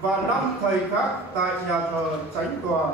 và năm thầy khác tại nhà thờ Chánh Tòa.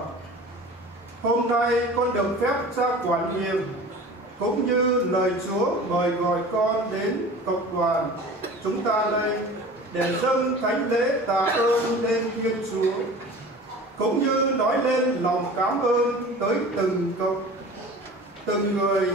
Hôm nay con được phép ra quản nhiệm cũng như lời Chúa mời gọi con đến cộng đoàn chúng ta đây để dâng thánh lễ tạ ơn lên Thiên Chúa, cũng như nói lên lòng cảm ơn tới từng cộng từng người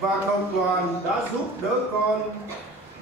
và cộng đoàn đã giúp đỡ con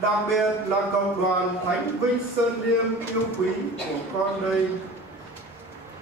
đặc biệt là cộng đoàn Thánh Vinh Sơn Liêm yêu quý của con đây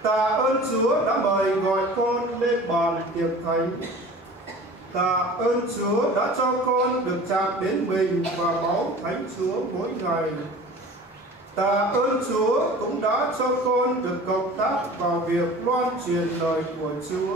tạ ơn Chúa đã mời gọi con lên bàn tiệc thánh Tạ ơn Chúa đã cho con được chạm đến mình và máu Thánh Chúa mỗi ngày. Tạ ơn Chúa cũng đã cho con được cộng tác vào việc loan truyền lời của Chúa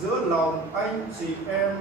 giữa lòng anh chị em.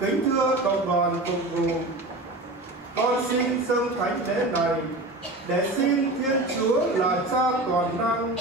Kính thưa cộng đoàn cùng vùng, con xin dâng thánh lễ này, để xin Thiên Chúa là Cha toàn năng,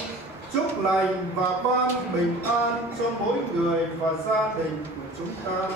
chúc lành và ban bình an cho mỗi người và gia đình của chúng ta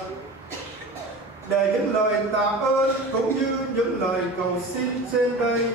để những lời tạ ơn cũng như những lời cầu xin trên đây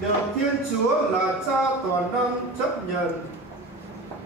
được Thiên Chúa là Cha toàn năng chấp nhận.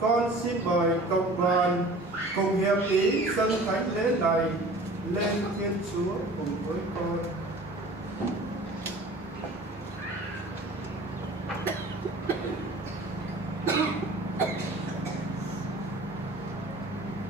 Con xin mời cộng đoàn cùng hiệp ý dân thánh lễ này lên Thiên Chúa cùng với con.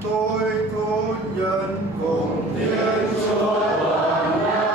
Tôi thôn nhân cùng thiên chúa. toàn năng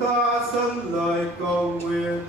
chúng ta dâng lời cầu nguyện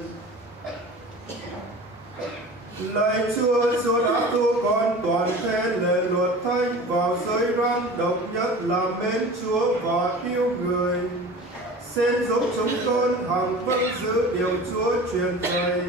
Lạy Chúa, Chúa đã tu con toàn thể lệ luật thanh vào giới răn độc nhất là mến Chúa và yêu người. Xin giúp chúng con hằng vâng giữ điều Chúa truyền dạy,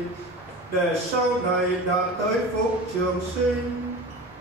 để sau này đạt tới phúc trường sinh.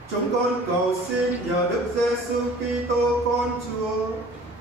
Chúng con cầu xin nhờ Đức Giêsu Kitô con Chúa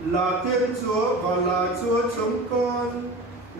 là Thiên Chúa và là Chúa chúng con,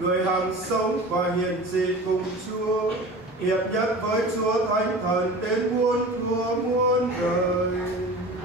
người hằng sống và hiện trị cùng Chúa hiệp nhất với Chúa Thánh Thần đến muôn thua muôn đời.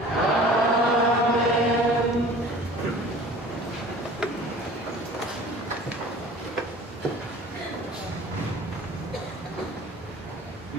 Amen.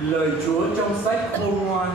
Lời Chúa trong sách khôn ngoan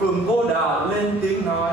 Phường vô đạo lên tiếng nói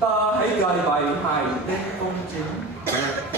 Ta hãy gài bày hài tên công chính.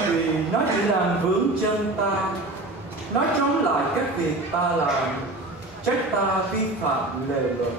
Vì nó chỉ làm vướng chân ta, nó chống lại các việc ta làm. Trách ta vi phạm lề luật,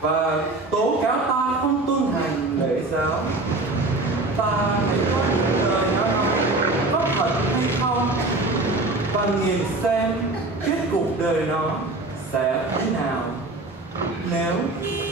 và tố cáo ta không tuân hành lễ giáo. Ta hãy có những lời nói có thật hay không, và nhìn xem kết cục đời nó sẽ thế nào. Nếu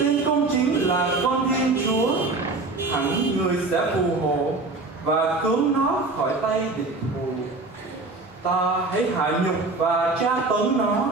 tên công chính là con thiên chúa hẳn người sẽ phù hộ và cứu nó khỏi tay địch thù. Ta hãy hạ nhục và tra tấn nó,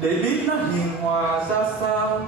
để biết nó hiền hòa ra sao,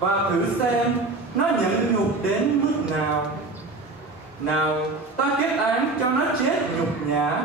và thử xem nó nhận nhục đến mức nào. Nào, ta kết án cho nó chết nhục nhã,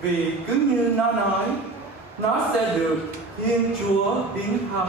vì cứ như nó nói, nó sẽ được thiên chúa biến thăm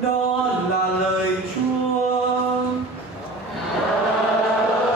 đó là lời chúa. ああ。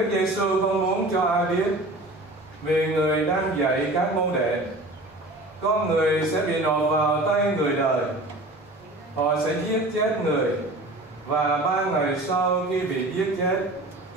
Đức Giêsu không muốn cho ai biết vì người đang dạy các môn đệ. Con người sẽ bị nộp vào tay người đời. Họ sẽ giết chết người. Và ba ngày sau khi bị giết chết,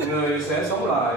người sẽ sống lại.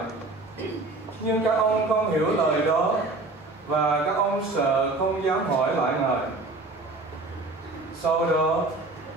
Nhưng các ông không hiểu lời đó và các ông sợ không dám hỏi lại ngài. Sau đó,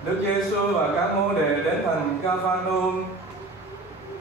Đức Giêsu và các môn đệ đến thành Capernaum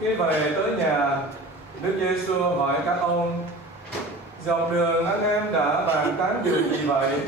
khi về tới nhà, Đức Giêsu hỏi các ông: Dọc đường anh em đã bàn tán điều gì vậy?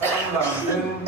Các ông làm tin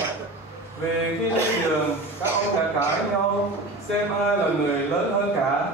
vì khi lên đường các ông đã cãi nhau xem ai là người lớn hơn cả.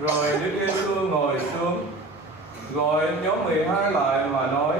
Rồi Đức Giêsu ngồi xuống gọi nhóm 12 lại và nói: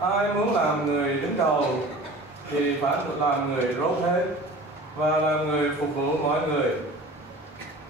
Ai muốn làm người đứng đầu thì phải làm người rốt hết và làm người phục vụ mọi người.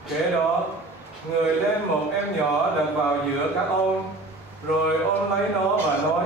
Kế đó, người đem một em nhỏ đặt vào giữa các ôn rồi ôm lấy nó và nói,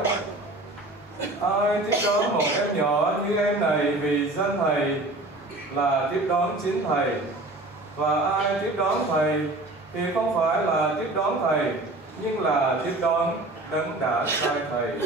ai tiếp đón một em nhỏ như em này vì dân thầy là tiếp đón chính thầy, và ai tiếp đón thầy thì không phải là tiếp đón thầy, nhưng là tiếp đón đấng đã sai thầy.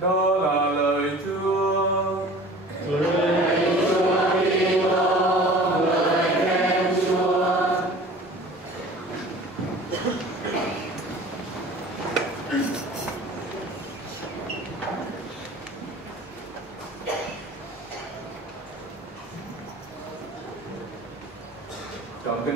đó là lời Chúa. Lời Chúa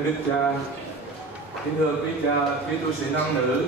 Kính Đức Cha, kính thưa quý cha, quý tu sĩ nam nữ,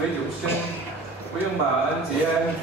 quý dục sinh, quý ông bà, anh chị em,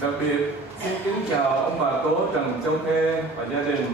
Đặc biệt, xin kính chào ông bà cố Trần Châu Khê và gia đình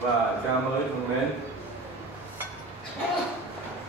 và cha mới thân mến.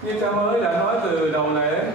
Như cha mới đã nói từ đầu lễ,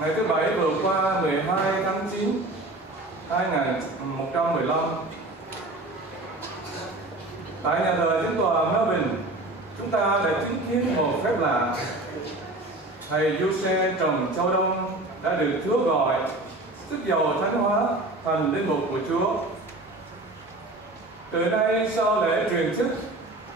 ngày thứ Bảy vừa qua 12 tháng 9 2115 tại nhà thờ chính tòa Melbourne chúng ta đã chứng kiến một phép lạ thầy du xe Trần Châu Đông đã được Chúa gọi sức dầu thánh hóa thành linh mục của Chúa. Từ nay sau lễ truyền chức,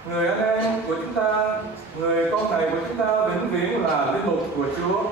người anh em của chúng ta, người con này của chúng ta vĩnh viễn là linh mục của Chúa.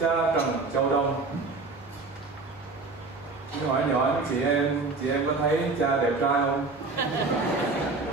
Cha Trần Châu Đông. Xin hỏi nhỏ anh chị em, chị em có thấy cha đẹp trai không?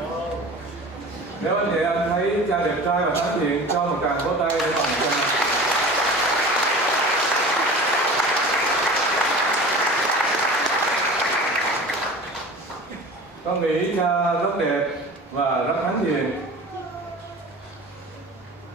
Nếu anh chị em thấy cha đẹp trai và phát triển cho một tràng vỗ tay để bằng cha. con nghĩ cha rất đẹp và rất thánh hiền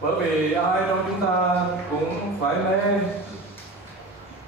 bởi vì ai trong chúng ta cũng phải mê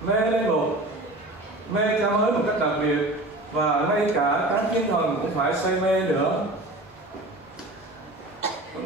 mê linh mục, mê cha mới một cách đặc biệt, và ngay cả các thiên thần cũng phải say mê nữa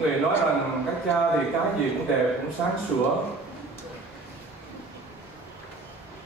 người nói rằng các cha thì cái gì cũng đẹp, cũng sáng sủa.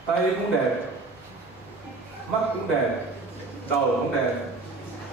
Tay cũng đẹp, mắt cũng đẹp, đầu cũng đẹp,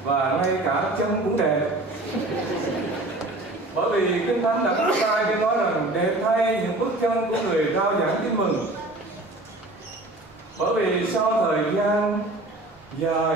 và ngay cả chân cũng đẹp. Bởi vì kinh thánh đã có sai để nói rằng đẹp thay những bước chân của người rao giảng tin mừng. Bởi vì sau thời gian dài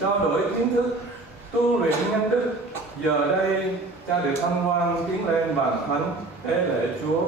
trao đổi kiến thức, tu luyện nhân đức, giờ đây cha được thăng quan tiến lên bàn thánh, tế lễ chúa.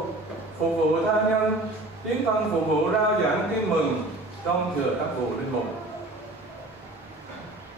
Phục vụ tha nhân, tiến thân phục vụ rao giảng tin mừng, trong thừa các vụ linh mục.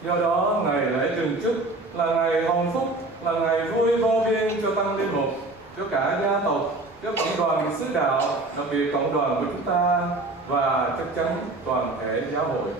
Do đó, ngày lễ trường chức là ngày hồng phúc, là ngày vui vô biên cho tăng linh mục, cho cả gia tộc, cho cộng đoàn sứ đạo, đặc biệt cộng đoàn của chúng ta và chắc chắn toàn thể giáo hội.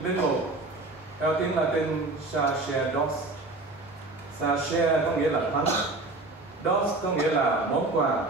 Linh mục, theo tiếng Latin sacerdos Sashe có nghĩa là thánh. Dos có nghĩa là món quà.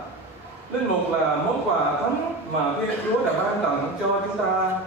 Linh mục là món quà thánh mà thiên chúa đã ban tặng cho chúng ta.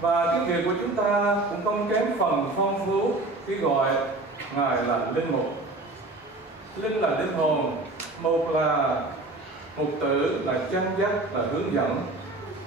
Và cái việc của chúng ta cũng không kém phần phong phú khi gọi ngài là linh mục. Linh là linh hồn, mục là mục tử, là chăn dắt, là hướng dẫn.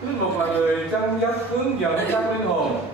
Linh mục là người chăn dắt, hướng dẫn các linh hồn.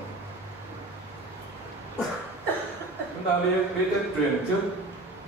Chúng ta biết biết tích truyền chức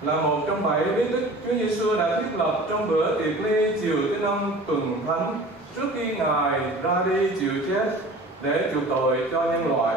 là một trong bảy bí tích Chúa Giêsu đã thiết lập trong bữa tiệc ly chiều thứ năm tuần thánh trước khi Ngài ra đi chịu chết để chuộc tội cho nhân loại.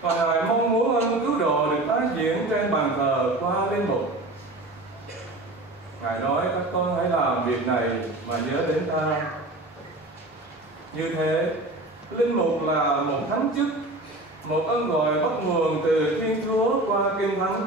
Và Ngài mong muốn ơn cứu độ được tái diễn trên bàn thờ qua linh mục. Ngài nói các con hãy làm việc này mà nhớ đến ta. Như thế, linh mục là một thánh chức, một ân gọi bắt nguồn từ Thiên Chúa qua Kinh Thánh.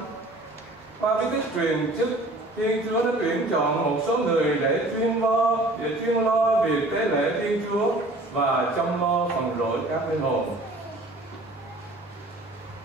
Qua bí tích truyền chức Thiên Chúa đã tuyển chọn một số người để chuyên lo để chuyên lo việc tế lễ Thiên Chúa và chăm lo phần rỗi các linh hồn.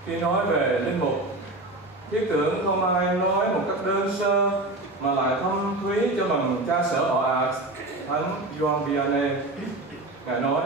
Khi nói về linh mục, thiết tưởng không ai nói một cách đơn sơ mà lại thâm thúy cho bằng cha sở họ ạ Thánh Gioan Vianney. Ngài nói,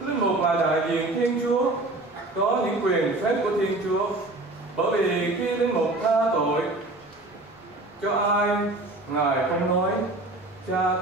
linh mục là đại diện Thiên Chúa, có những quyền phép của Thiên Chúa. Bởi vì khi linh mục tha tội, cho ai ngài không nói, cha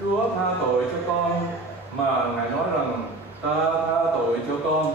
chúa tha tội cho con, mà ngài nói rằng ta tha tội cho con.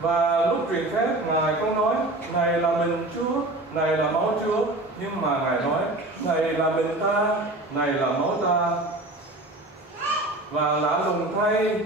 Và lúc truyền phép ngài không nói này là mình chúa này là máu chúa. Nhưng mà ngài nói này là mình ta này là máu ta. Và lạ lùng thay,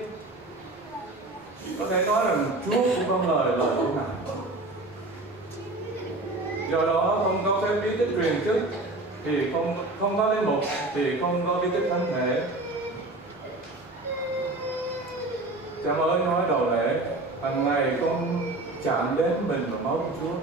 có thể nói rằng chúa cũng không lời lời của ngài do đó không có phép bí tích truyền chức thì không không có linh mục, thì không có bí tích thánh thể. Cha mới nói đầu lễ hàng ngày con chạm đến mình và máu của Chúa.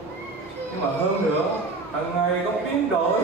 Nhưng mà hơn nữa hàng ngày con biến đổi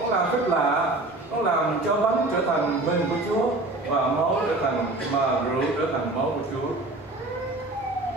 con làm rất lạ con làm cho bánh trở thành mình của Chúa và máu trở thành, mà rượu trở thành máu của Chúa.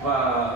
Và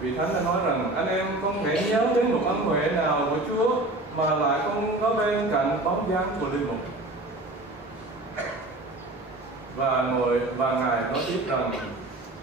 vị thánh đã nói rằng anh em không thể nhớ đến một ân huệ nào của Chúa mà lại không có bên cạnh bóng dáng của linh mục. Và ngồi và ngài nói tiếp rằng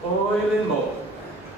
ôi linh mục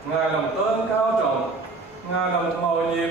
ngài là một tên cao trọng ngài là một màu nhiệm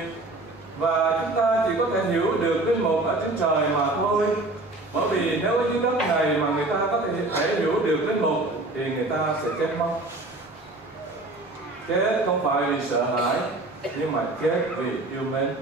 và chúng ta chỉ có thể hiểu được linh mục ở trên trời mà thôi. Bởi vì nếu ở dưới đất này mà người ta có thể, thể hiểu được linh mục thì người ta sẽ chết mất chết không phải vì sợ hãi, nhưng mà chết vì yêu mến.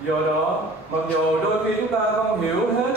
Do đó, mặc dù đôi khi chúng ta không hiểu hết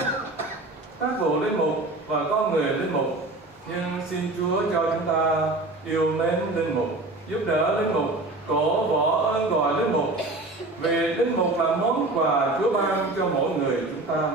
các vụ linh mục và con người linh mục, nhưng xin Chúa cho chúng ta yêu mến linh mục, giúp đỡ linh mục, cổ võ ơn gọi linh mục. Vì linh mục là món quà Chúa ban cho mỗi người chúng ta.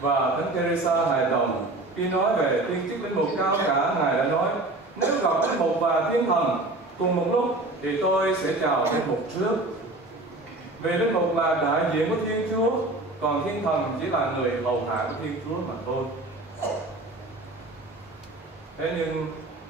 Và Thánh Teresa hài đồng khi nói về tiên chức linh mục cao cả, ngài đã nói nếu gặp linh mục và thiên thần. Cùng một lúc thì tôi sẽ chào linh mục trước. Vì linh mục là đại diện của thiên chúa, còn thiên thần chỉ là người hầu hạ của thiên chúa mà thôi. Thế nhưng,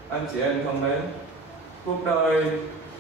anh chị em thân mến, cuộc đời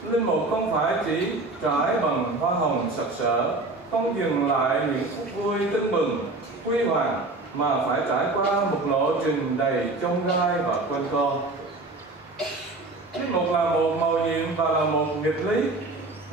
linh mục không phải chỉ trải bằng hoa hồng sặc sỡ, không dừng lại những phút vui tưng bừng huy hoàng, mà phải trải qua một lộ trình đầy trông gai và quanh co Tiết mục là một màu nhiệm và là một nghịch lý.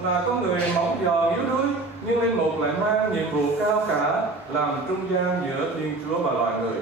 Là có người mỏng giòn yếu đuối Nhưng linh mục lại mang nhiệm vụ cao cả Làm trung gian giữa Thiên Chúa và loài người.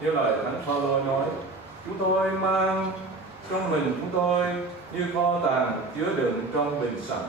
Như lời Thánh Phaolô nói Chúng tôi mang trong mình chúng tôi như kho tàng chứa đựng trong bình sạch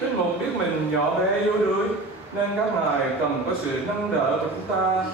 Linh mục biết mình nhỏ bé yếu đuối Nên các ngài cần có sự nâng đỡ của chúng ta.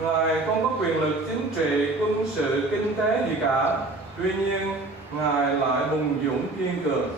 Ngài không có quyền lực chính trị, quân sự, kinh tế gì cả. Tuy nhiên, Ngài lại hùng dũng kiên cường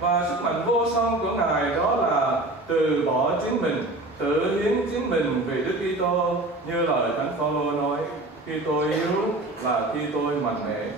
và sức mạnh vô song của Ngài đó là từ bỏ chính mình, tự hiến chính mình vì Đức Kitô như lời Thánh Phaolô nói: khi tôi yếu là khi tôi mạnh mẽ.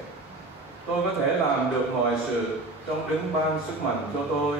Tôi có thể làm được mọi sự trong đứng ban sức mạnh cho tôi.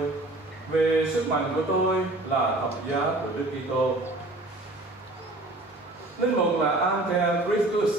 Vì sức mạnh của tôi là thập giá của Đức Kitô. Linh mục là Ante Christus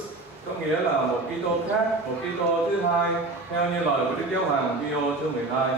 có nghĩa là một Kitô khác, một Kitô thứ hai theo như lời của Đức Giáo Hoàng Pio thứ 12.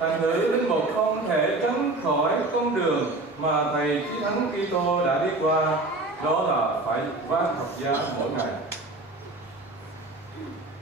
Thành thử linh mục không thể tránh khỏi con đường mà thầy chí thánh Kitô đã đi qua, đó là phải vác thập giá mỗi ngày.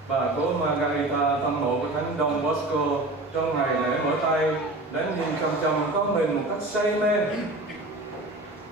Bà cố Margarita tâm mộ của Thánh Don Bosco trong ngày lễ mở tay đến nhìn chăm chăm con mình một cách say mê.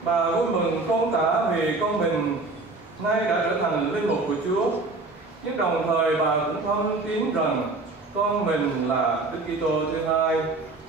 Bà vui mừng con tả vì con mình nay đã trở thành linh mục của Chúa. Nhưng đồng thời bà cũng thông tín rằng con mình là Đức Kitô thứ hai,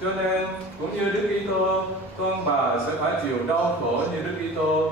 cho nên cũng như Đức Kitô, con bà sẽ phải chịu đau khổ như Đức Kitô.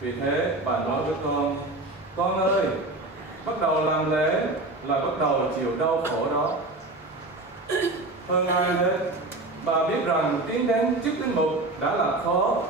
Vì thế bà nói với con, con ơi, bắt đầu làm lễ là bắt đầu chịu đau khổ đó. Hơn ai hết, bà biết rằng tiến đến chức linh mục đã là khó,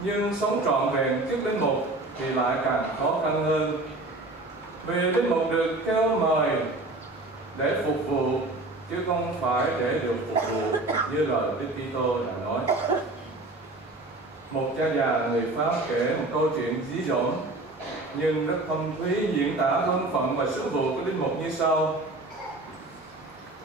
nhưng sống trọn vẹn chức linh mục thì lại càng khó khăn hơn. Vì linh mục được kêu mời để phục vụ chứ không phải để được phục vụ như lời Đức Kitô đã nói. Một cha già người Pháp kể một câu chuyện dí dỏm nhưng rất thâm thúy diễn tả thân phận và sứ vụ của linh mục như sau.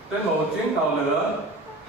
Trên một chuyến tàu lửa,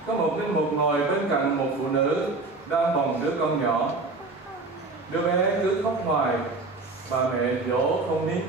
có một linh mục ngồi bên cạnh một phụ nữ đang bồng đứa con nhỏ. Đứa bé cứ khóc hoài, bà mẹ dỗ không nín.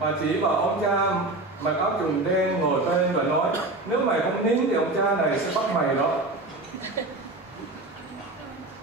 Bà chỉ vào ông cha mặc áo trùng đen ngồi bên và nói nếu mày không nín thì ông cha này sẽ bắt mày đó.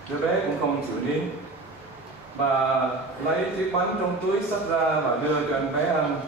Đứa bé cũng không chịu nín. Bà lấy chiếc bánh trong túi xách ra và đưa cho anh bé ăn.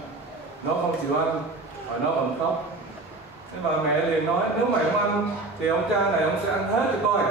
Nó không chịu ăn và nó vẫn khóc. Thế bà mẹ liền nói nếu mày không ăn thì ông cha này ông sẽ ăn hết cho coi.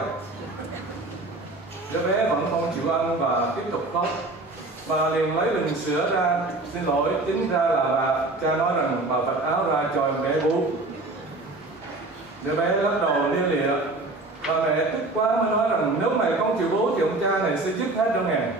Đứa bé vẫn không chịu ăn và tiếp tục khóc bà liền lấy bình sữa ra, xin lỗi chính ra là bà cha nói rằng bà vạch áo ra cho em bé bú. Đứa bé lắc đầu lia lịa. Bà mẹ tức quá mới nói rằng, nếu mày không chịu bú thì ông cha này sẽ dứt hết trong ngàn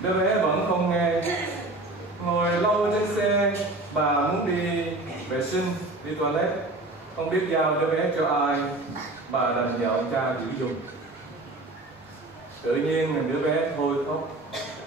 đứa bé vẫn không nghe. Ngồi lâu trên xe, bà muốn đi vệ sinh, đi toilet. Không biết giao đứa bé cho ai, bà đành nhờ ông cha giữ dùng tự nhiên đứa bé thôi khóc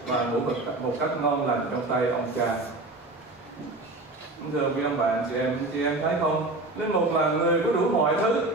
và ngủ một cách, một cách ngon lành trong tay ông cha. Thưa quý ông bạn chị em chị em thấy không? Linh mục là người có đủ mọi thứ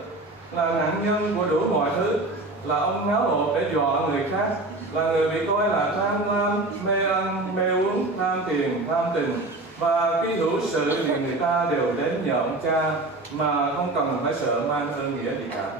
là nạn nhân của đủ mọi thứ là ông ngáo hộp để dọa người khác là người bị coi là tham lam mê ăn mê uống tham tiền tham tình. Và khi hữu sự thì người ta đều đến nhờ ông cha mà không cần phải sợ mang ơn nghĩa gì cả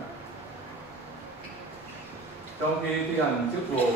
trong khi thi hành chức vụ,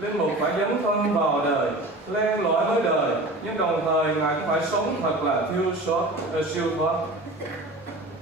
linh mục phải dấn thân vào đời, len lỏi với đời, nhưng đồng thời ngài cũng phải sống thật là thiêu sót ờ, siêu thoát.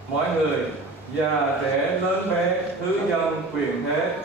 Mọi người, già, trẻ, lớn bé, thứ dân, quyền thế,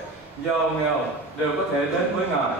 giàu nghèo đều có thể đến với ngài.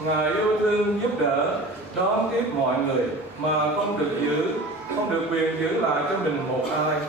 Ngài yêu thương, giúp đỡ, đón tiếp mọi người mà không được giữ, không được quyền giữ lại cho mình một ai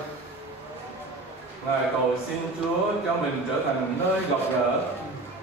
ngài cầu xin chúa cho mình trở thành nơi gặp gỡ,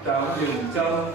trạm dừng chân,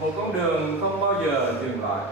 một con đường không bao giờ dừng lại.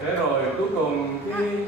Thế rồi cuối cùng khi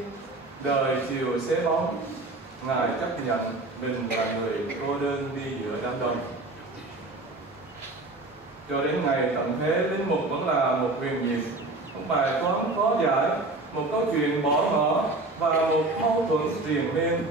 đời chiều xế bóng, ngài chấp nhận mình là người cô đơn đi giữa đám đông. Cho đến ngày tận thế, linh mục vẫn là một huyền nhiệm, một bài toán khó giải, một câu chuyện bỏ ngỏ và một mâu thuẫn triền miên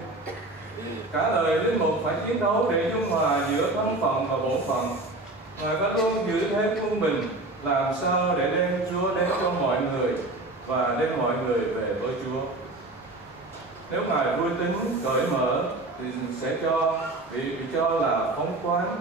cả đời linh mục phải chiến đấu để dung hòa giữa thân phận và bổn phận. Ngài vẫn luôn giữ thêm quân bình, làm sao để đem chúa đến cho mọi người và đem mọi người về với chúa? Nếu ngài vui tính cởi mở, thì sẽ cho bị bị cho là phóng khoáng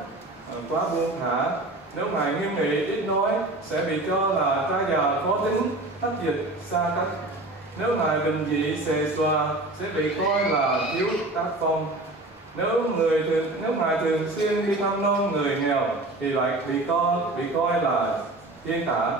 ờ, quá buông thả. Nếu ngài nghiêm nghị, ít nói, sẽ bị cho là tra già khó tính thất dịch xa cách nếu ngài bình dị xề xòa sẽ bị coi là thiếu tác phong. Nếu người thường nếu ngài thường xuyên đi thăm non người nghèo thì lại bị coi bị coi là thiên tả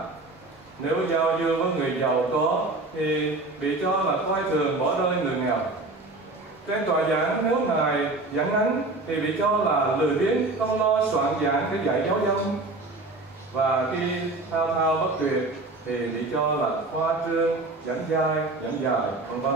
nếu giao du với người giàu có thì bị cho là coi thường bỏ rơi người nghèo. Trên tòa giảng nếu ngài giảng ngắn thì bị cho là lười biếng, không lo soạn giảng để dạy giáo dân. Và khi thao thao bất tuyệt thì bị cho là khoa trương dẫn dai dẫn dài vân vân.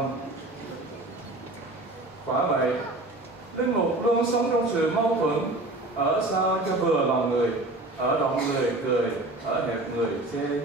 Quả vậy, linh mục luôn sống trong sự mâu thuẫn, ở sao cho vừa lòng người, ở động người cười, ở hẹp người chê.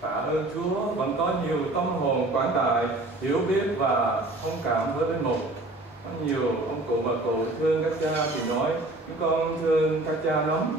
Tạ ơn Chúa vẫn có nhiều tâm hồn quảng đại, hiểu biết và thông cảm với linh mục. Có nhiều ông cụ bà cụ thương các cha thì nói, chúng con thương các cha lắm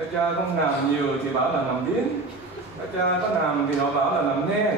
các cha không làm nhiều thì bảo là làm biến các cha có làm thì họ bảo là làm nghe.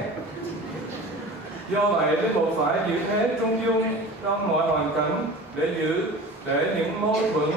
Do vậy, đức bộ phải giữ thế trung dung trong mọi hoàn cảnh để giữ, để những mâu thuẫn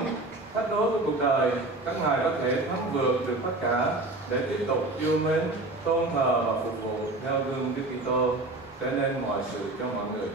thách đố của cuộc đời. Các ngài có thể thắng vượt được tất cả để tiếp tục yêu mến, tôn thờ và phục vụ theo gương Đức Kitô. Trở nên mọi sự cho mọi người.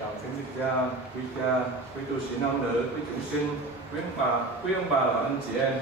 Chào thánh đức cha quý cha, quý tu sĩ nam nữ, quý chúng sinh quý ông bà, quý ông bà và anh chị em.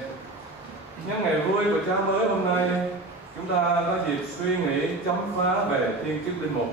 Nhân ngày vui của cha mới hôm nay, chúng ta có dịp suy nghĩ, chấm phá về thiên chức linh mục.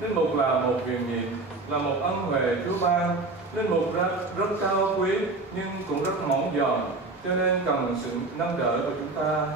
Linh mục là một quyền nhiệm là một ân huệ chúa ban. Linh mục rất rất cao quý, nhưng cũng rất mỏng giòn cho nên cần sự nâng đỡ của chúng ta.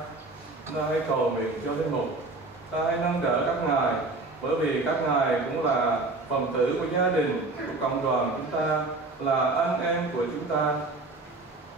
Ta hãy cầu nguyện cho linh mục. Ta hãy nâng đỡ các ngài, bởi vì các ngài cũng là phần tử của gia đình, của cộng đoàn chúng ta là anh em của chúng ta.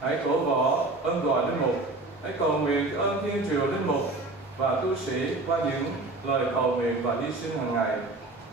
Hãy cổ võ ơn gọi linh mục. Hãy cầu nguyện cho ơn thiên triều linh mục và tu sĩ qua những lời cầu nguyện và đi sinh hàng ngày.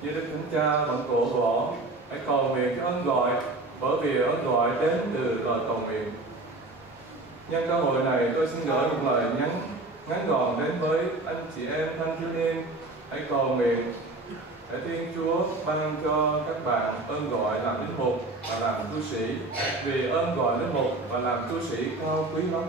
Như đức thánh cha vẫn cổ võ, hãy cầu nguyện cho ơn gọi, bởi vì ơn gọi đến từ lời cầu nguyện. Nhân cơ hội này, tôi xin gửi một lời nhắn ngắn gọn đến với anh chị em thanh thiếu niên. Hãy cầu nguyện để Thiên Chúa ban cho các bạn ơn gọi làm linh mục và làm tu sĩ. Vì ơn gọi linh mục và làm tu sĩ cao quý lắm.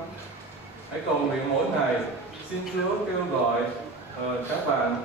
Hãy cầu nguyện mỗi ngày. Xin Chúa kêu gọi uh, các bạn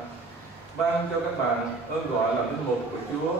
ban cho các bạn ơn gọi làm linh mục của Chúa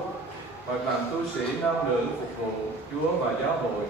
và làm tu sĩ nam nữ phục vụ Chúa và giáo hội.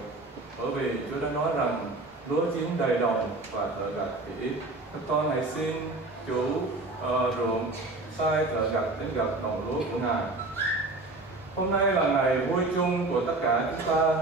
Bởi vì Chúa đã nói rằng lúa chín đầy đồng và thợ gặt thì ít. Các con hãy xin chủ uh, ờ, ruộng sai trở gặp đến gặp đồng lúa của ngài. Hôm nay là ngày vui chung của tất cả chúng ta,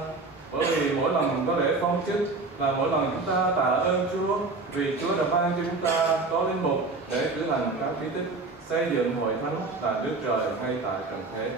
bởi vì mỗi lần có lễ phong chức là mỗi lần chúng ta tạ ơn Chúa vì Chúa đã ban cho chúng ta có linh mục để cử hành các bí tích, xây dựng hội thánh tại nước trời ngay tại trần thế.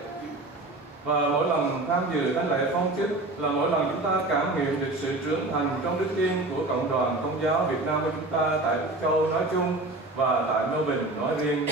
Và mỗi lần tham dự thánh lễ phong chức là mỗi lần chúng ta cảm nghiệm được sự trưởng thành trong đức tin của cộng đoàn công giáo Việt Nam của chúng ta tại Úc Châu nói chung và tại Melbourne nói riêng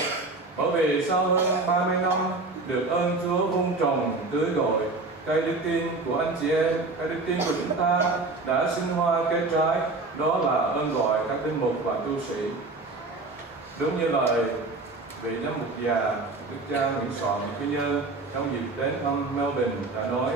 bởi vì sau hơn 30 năm được ơn Chúa vun trồng, tưới gọi cây đức tin của anh chị em cây đức tin của chúng ta đã sinh hoa kết trái, đó là ơn gọi các linh mục và tu sĩ. Đúng như lời vị giám mục già đức cha nguyễn soạn quy nhơn trong dịp đến thăm Melbourne đã nói,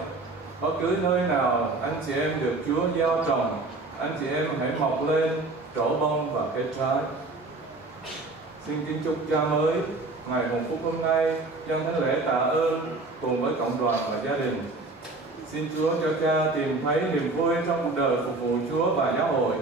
bất cứ nơi nào anh chị em được Chúa giao trồng, anh chị em hãy mọc lên trổ bông và kết trái. Xin kính chúc cha mới ngày hồng phúc hôm nay, dân thánh lễ tạ ơn cùng với cộng đoàn và gia đình. Xin Chúa cho cha tìm thấy niềm vui trong cuộc đời phục vụ Chúa và giáo hội.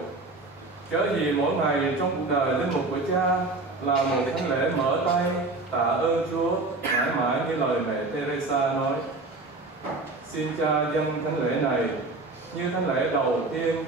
Chớ gì mỗi ngày trong cuộc đời linh mục của cha là một thánh lễ mở tay, tạ ơn Chúa, mãi mãi như lời mẹ Teresa nói. Xin cha dân thánh lễ này như thánh lễ đầu tiên,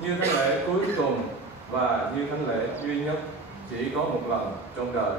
như thánh lễ cuối cùng và như thánh lễ duy nhất, chỉ có một lần trong đời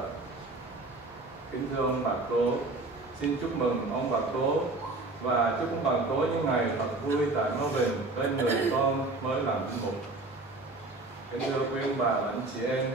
kính thưa ông bà cố xin chúc mừng ông bà cố và chúc ông bà cố những ngày thật vui tại Mơ Bình bên người con mới làm linh mục kính thưa quý ông bà và anh chị em,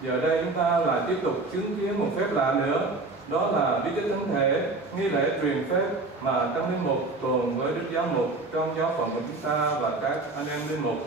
giờ đây chúng ta lại tiếp tục chứng kiến một phép lạ nữa. Đó là bí tích thánh thể, nghi lễ truyền phép mà trong linh mục cùng với đức giáo mục trong giáo phận của chúng ta và các anh em linh mục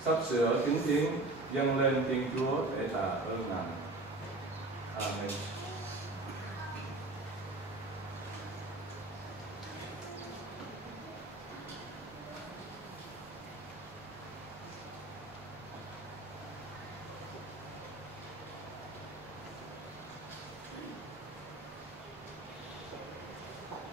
sắp sửa chứng kiến dâng lên thiên chúa để tạ ơn ngài. Amen.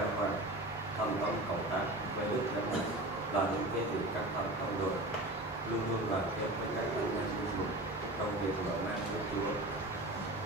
Giáo hoàng thành tâm cộng tác với đức giáo hoàng là những kế thừa các thánh trong đời luôn luôn đoàn kết với các anh em linh mục trong việc mở mang với Chúa.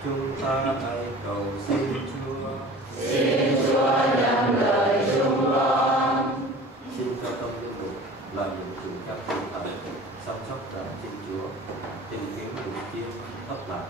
Chúng ta hãy cầu xin Chúa. Xin Chúa nhắm lời chúng con. xin cho tâm linh mục là những chủ các tinh thần chăm sóc đàn chim Chúa tìm kiếm những chim thất lạc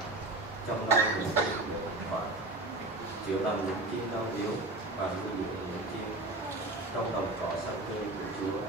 trong nơi những được phải chữa lành những chim đau yếu và nuôi dưỡng những chim trong đồng cỏ xanh tươi của Chúa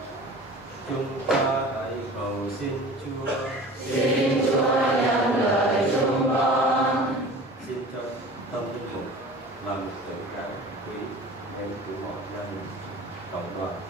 chúng ta hãy cầu xin Chúa Xin Chúa nhắm lời chúng con. xin cho tâm linh mục là một tự cái quý em của mọi gia đình cộng đoàn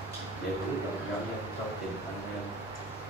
để hướng dẫn giáo nhân trong tình anh em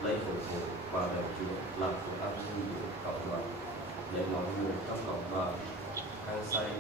lấy phục vụ và lời Chúa làm của âm sinh dưỡng cộng đoàn để mọi người trong cộng đoàn hăng say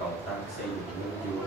cầu tăng xây dựng nước Chúa.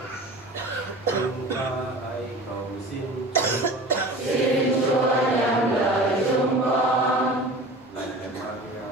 Chúng ta hãy cầu xin Chúa Xin Chúa nhắm lời chúng con. lạy mẹ Maria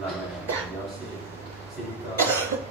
là mẹ hàng giáo sĩ xin cho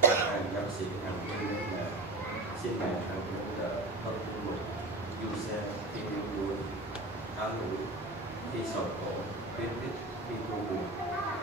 hàng giáo sĩ hàng tin đến mẹ xin mẹ hàng nâng đỡ tâm linh mục du xe khi yêu đuối an ủi khi sầu khổ khuyến khích khi vô buồn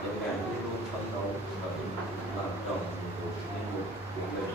để ngài luôn luôn phấn đấu và làm tròn nhiệm vụ linh mục của mình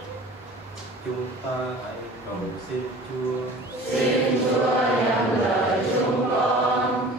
chúng ta hãy cầu xin Chúa Xin Chúa nhắm lời chúng con.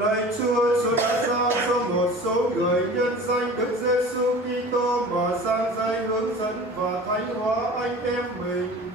Lạy Chúa, Chúa đã giao cho một số người nhân danh Đức Giêsu Kitô mà sang dây hướng dẫn và thánh hóa anh em mình.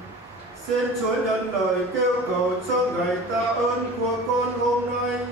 Xin Chúa nhận lời kêu cầu cho ngày ta ơn của con hôm nay.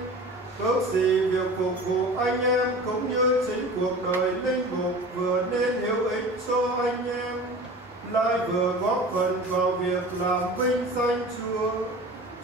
Ước gì việc phục vụ anh em cũng như chính cuộc đời linh mục vừa nên hữu ích cho anh em, lại vừa góp phần vào việc làm vinh danh Chúa.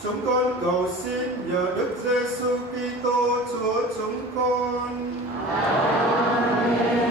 Chúng con cầu xin nhờ Đức Giêsu Kitô, Chúa chúng con. Amen.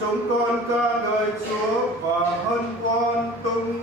Chúng con ca ngợi Chúa và hân hoan tung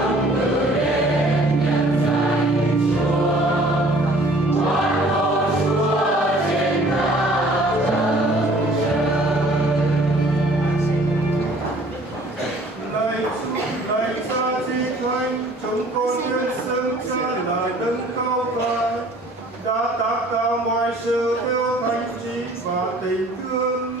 sự theo thánh trí và tình thương.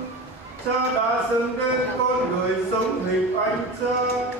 Cha đã dâng đến con người sống hình anh Cha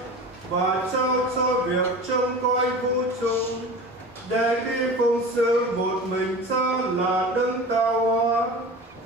và trao cho việc trông coi vũ trụ để khi phụng sự một mình Cha là đấng tạo hóa,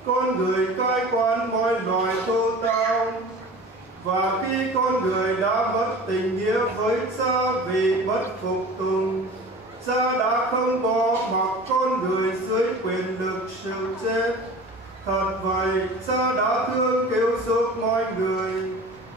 con người cai quản mọi loài tô tao và khi con người đã mất tình nghĩa với cha vì bất phục tùng, cha đã không bỏ mặc con người dưới quyền lực sự chết. Thật vậy, cha đã thương cứu giúp mọi người,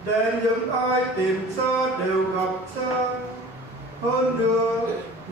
để những ai tìm cha đều gặp cha. Hơn nữa,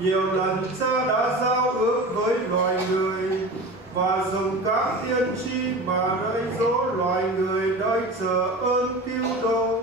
nhiều lần cha đã giao ước với loài người và dùng các tiên tri mà rơi dỗ loài người đợi chờ ơn cứu độ.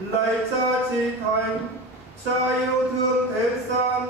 Lạy cha chi thành, cha yêu thương thế gian,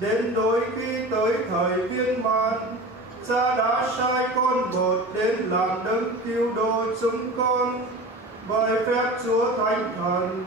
đến đôi khi tới thời viên mãn, cha đã sai con một đến làm đấng cứu độ chúng con. Bởi phép Chúa Thánh Thần,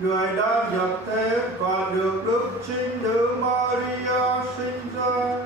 người đã nhập thế và được Đức Trinh Nữ Maria sinh ra,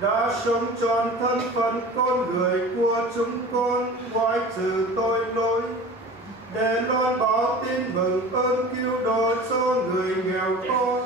đã sống tròn thân phận con người của chúng con ngoại trừ tội lỗi để loan báo tin mừng ơn cứu độ cho người nghèo khó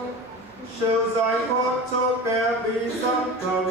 sự giải thoát cho kẻ bị giam cầm,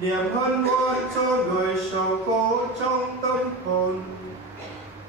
niềm hân hoan cho người sầu khổ trong tâm hồn.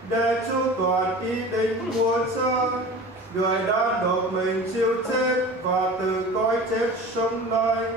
Để chu toàn ý định của cha, người đã nộp mình chịu chết và từ cõi chết sống lại.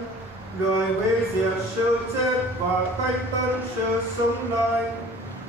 Người hủy diệt sự chết và cách tân sự sống lại.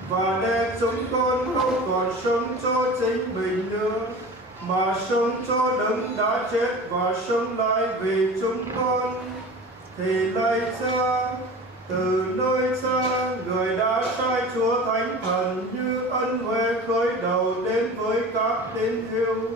Và để chúng con không còn sống cho chính mình nữa mà sống cho đấng đã chết và sống lại vì chúng con, thì lạy cha từ nơi xa, người đã sai chúa thánh thần như ân huệ khởi đầu đến với các tín hữu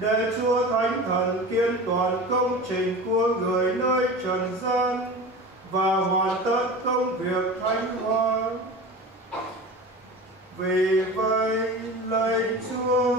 để Chúa Thánh Thần kiên toàn công trình của người nơi trần gian và hoàn tất công việc thánh hóa. Vì vậy, lạy Chúa,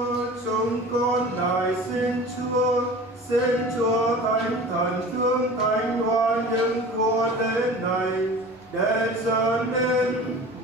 chúng con lại xin Chúa, xin Chúa Thánh Thần thương thánh hóa những của lễ này để trở nên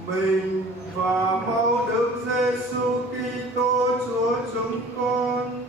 mình và mau được Giêsu Kitô Chúa chúng con.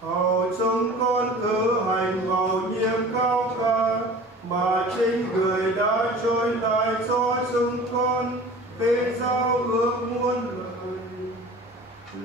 Hầu chúng con cử hành vào nhiệm cao cả mà chính người đã trôi lại cho chúng con khi giao ước muôn lời.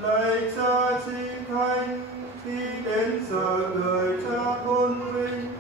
Lạy cha chi thánh khi đến giờ người cha tôn vinh,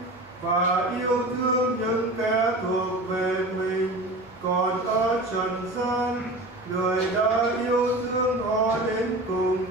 và yêu thương những kẻ thuộc về mình còn ở trần gian, người đã yêu thương họ đến cùng,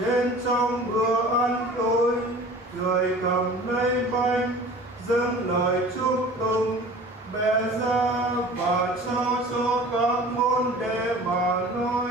nên trong bữa ăn tối, người cầm lấy bánh, dâng lời chúc tụng Bề ra và trao cho các môn đệ mà nói.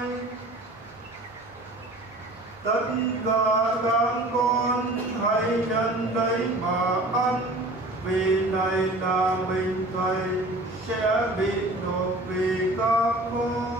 Tất cả các con hãy nhận lấy mà ăn, vì này là mình thầy sẽ bị nộp vì các con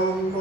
cùng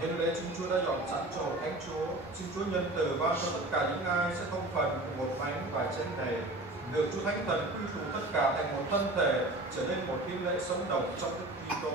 hiến lễ chúng Chúa đã dọn sẵn cho Thánh Chúa. Xin Chúa nhân từ ban cho tất cả những ai sẽ không phần của một bánh và chén này. Được Chúa Thánh Thần quy tụ tất cả thành một thân thể, trở nên một hiến lễ sống động trong Đức Kitô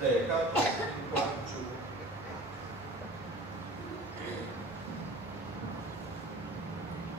để ca tụng vinh quang Chúa.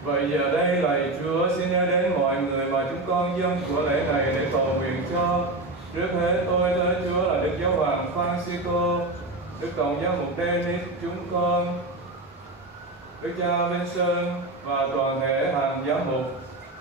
Vậy giờ đây lạy Chúa xin nhớ đến mọi người mà chúng con dân của lễ này để cầu nguyện cho. Trước hết tôi tới Chúa là Đức Giáo hoàng Francisco, Đức Tổng giám mục Dennis chúng con, Đức cha Vincent và toàn thể hàng giám mục.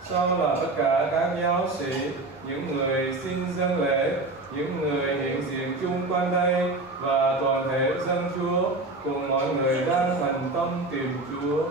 Sau là tất cả các giáo sĩ, những người xin dân lễ, những người hiện diện chung quanh đây và toàn thể dân Chúa cùng mọi người đang thành tâm tìm Chúa.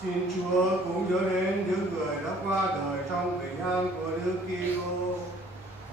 Xin Chúa cũng nhớ đến những người đã qua đời trong bình an của Đức Kitô,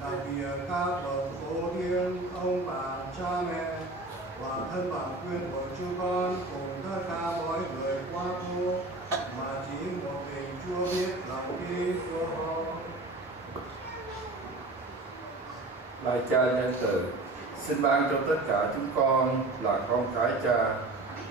đặc biệt các bậc cô thiên, ông bà, cha mẹ và thân bản quyền của chúa con cùng tất cả mọi người qua thu mà chỉ một mình Chúa biết lòng khi của họ. Lạy cha nhân từ, xin ban cho tất cả chúng con là con cái cha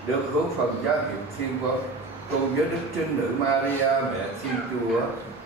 được hưởng phần gia hiệu thiên quốc cùng với Đức Trinh Nữ Maria mẹ Thiên Chúa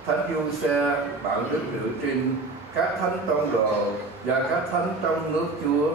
thánh du xe bạn đức nữ, trinh các thánh tông đồ và các thánh trong nước chúa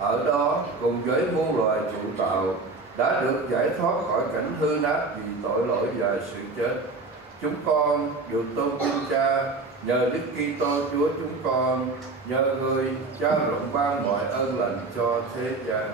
ở đó, cùng với muôn loài chủ tạo, đã được giải thoát khỏi cảnh hư nát vì tội lỗi và sự chết. Chúng con được tôn vinh cha, nhờ đức Kitô Chúa chúng con, nhờ người cha rộng ban mọi ơn lành cho thế gian.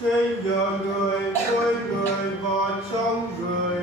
Xin nhờ người với người và trong người.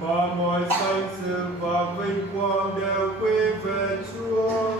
Mà mọi danh dự và vinh quang đều quy về Chúa.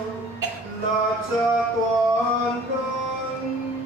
Là Cha toàn năng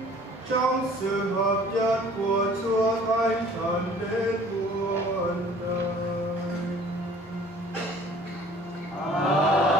trong sự hợp nhất của Chúa Thánh Thần đến muôn đời. Amen.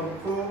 Hồng phúc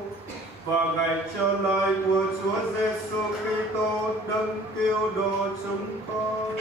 và ngày trở lại của Chúa Giêsu Kitô đấng cứu độ chúng con.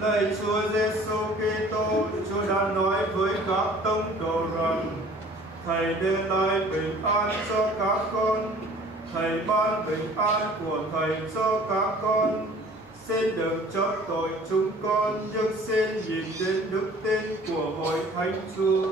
Lạy Chúa Giêsu Kitô, Chúa đã nói với các tông đồ rằng Thầy đưa lại bình an cho các con, Thầy ban bình an của Thầy cho các con. Xin đừng cho tội chúng con, nhưng xin nhìn đến đức tin của hội thánh Chúa.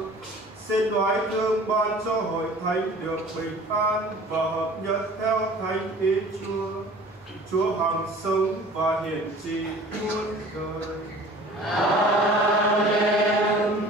Xin đoái thương ban cho hội thánh được bình an và hợp nhất theo thánh ý Chúa. Chúa hằng sống và hiển trị muôn đời. Amen.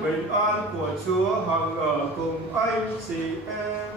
Bình an của Chúa hằng ở cùng anh chị em.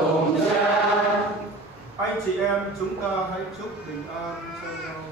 cùng cha. Anh chị em chúng ta hãy chúc bình an cho nhau.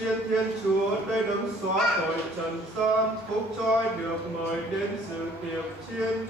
Chiên Thiên Chúa, đây đấng xóa tội trần gian, phúc cho được mời đến dự tiệc chiên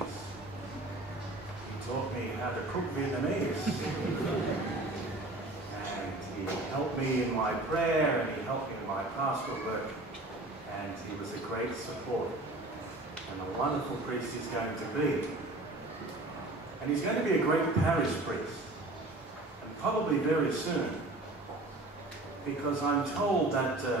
I'm told that uh,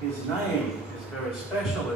his name is very special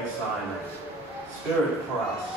great sign of spirit for us.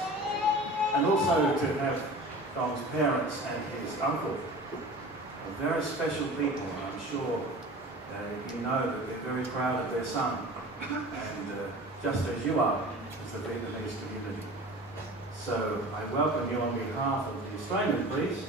And also to have Dong's parents and his uncle, very special people. I'm sure uh, you know that they're very proud of their son, and uh, just as you are as the Vietnamese community. So I welcome you on behalf of the Australian priests,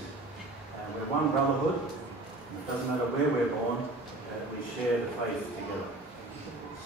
and we're one brotherhood. And it doesn't matter where we're born, uh, we share the faith together.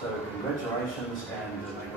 So congratulations, and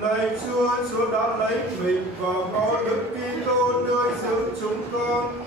Lạy Chúa, Chúa đã lấy mình và có Đức Kitô nuôi dưỡng chúng con.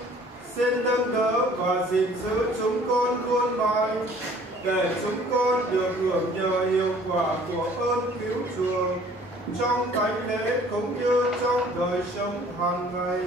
Xin nâng đỡ và gìn giữ chúng con luôn mãi, để chúng con được hưởng nhờ hiệu quả của ơn cứu chuộc trong thánh lễ cũng như trong đời sống hàng ngày.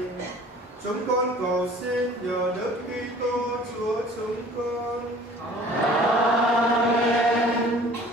Chúng con cầu xin nhờ Đức Kitô Chúa chúng con.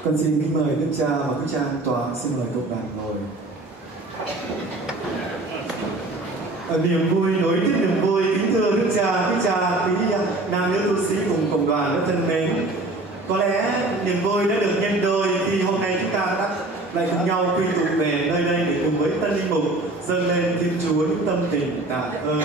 Con xin kính mời Đức Cha và Đức Cha an toàn xin mời cộng đoàn ngồi. Niềm vui nối tiếp niềm vui thưa Đức Cha, Đức Cha, quý nam nữ tu sĩ cùng cộng đoàn rất thân mến. Có lẽ niềm vui đã được nhân đôi khi hôm nay chúng ta đã lại cùng nhau quy tụ về nơi đây để cùng với tân linh mục dâng lên Thiên Chúa những tâm tình tạ ơn.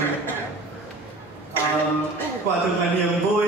À, quả thực là niềm vui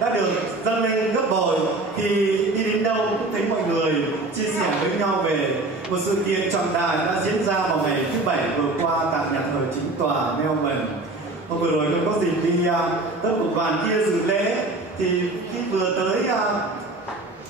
đã được dâng lên gấp bội khi đi đến đâu cũng thấy mọi người chia sẻ với nhau về một sự kiện trọng đại đã diễn ra vào ngày thứ bảy vừa qua tại nhà thờ chính tòa Melbourne. Hôm vừa rồi tôi có dịp đi uh, tất cục đoàn kia dự lễ thì khi vừa tới uh,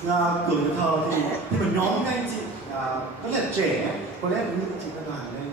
uh, cửa nhà thờ thì thì một nhóm các anh chị uh, rất là trẻ có lẽ là các chị các đoàn đây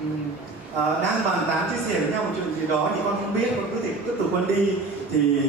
Ừm, à, đang bàn tán chia sẻ với nhau một chuyện gì đó thì con không biết con cứ thể tiếp tục con đi. Thì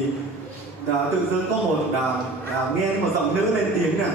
à, tự dưng có một à, à, nghe một giọng nữ lên tiếng là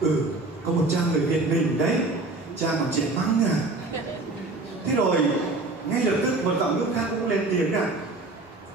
ừ có một trang người Việt mình đấy trang còn trẻ măng à. Thế rồi ngay lập tức một giọng nước khác cũng lên tiếng là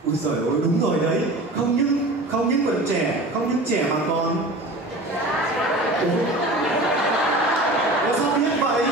ui giời ơi đúng rồi đấy không những không những còn trẻ không những trẻ mà còn Ủa? Sao biết vậy?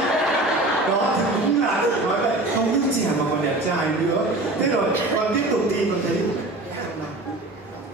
Đó thì đúng là được nói vậy không những trẻ mà còn đẹp trai nữa. Thế rồi còn tiếp tục đi còn thấy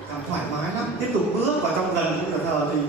cảm thoải mái lắm. Tiếp tục bước vào trong gần cũng là thờ thì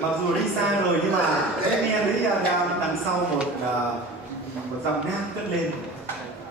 mặc dù đi xa rồi nhưng mà em nghe thấy đằng, đằng sau một à, một giọng nam cất lên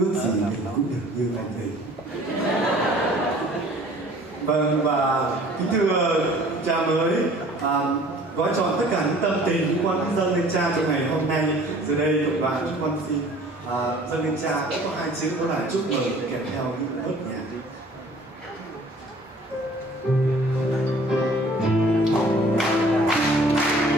ước gì mình cũng được như anh ấy vâng và kính thưa cha mới à, gói chọn tất cả những tâm tình chúng con cũng dâng lên cha trong ngày hôm nay giờ đây cộng đoàn chúng con xin à, dâng lên cha cũng có hai chữ đó là chúc mừng kèm theo những nốt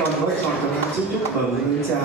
con với con cảm đang chúc chúc mừng với cha.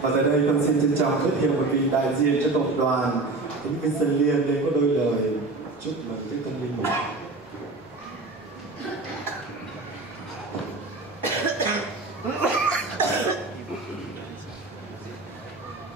Và tại đây con xin trân trọng giới thiệu một vị đại diện cho cộng đoàn những cái sân liên đây có đôi lời chúc mừng với tân linh mục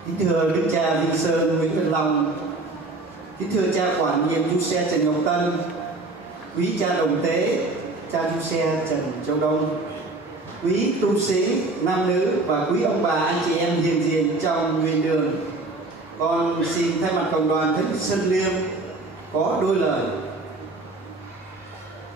kính thưa đức cha Vinh Sơn Nguyễn Văn Long, kính thưa cha quản nhiệm du xe Trần Ngọc Tân, quý cha đồng tế, cha du xe Trần Châu Đông quý tu sĩ, nam nữ và quý ông bà, anh chị em hiền diện trong nguyên đường. Con xin thay mặt cộng đoàn thánh sơn liêm có đôi lời.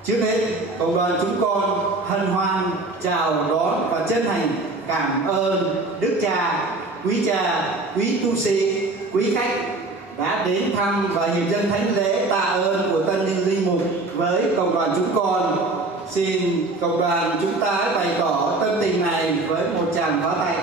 Trước hết, cộng đoàn chúng con hân hoan chào đón và chân thành cảm ơn đức cha, quý cha, quý tu sĩ, quý khách đã đến thăm và hiệp dân thánh lễ tạ ơn của tân linh linh mục với cộng đoàn chúng con xin cộng đoàn chúng ta bày tỏ tâm tình này với một tràng pháo tay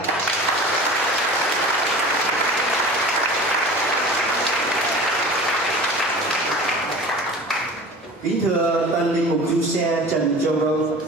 Kính thưa Tân Linh Mục Du Xe Trần Châu Đô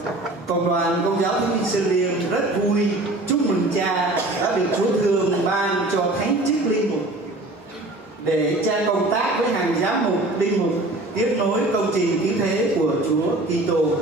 Cộng đoàn Công giáo Thánh Sơn Liêm rất vui chúc mừng cha đã được Chúa Thương ban cho Thánh chức Linh Mục để cha công tác với hàng giám mục, linh mục tiếp nối công trình cứu thế của Chúa Kitô.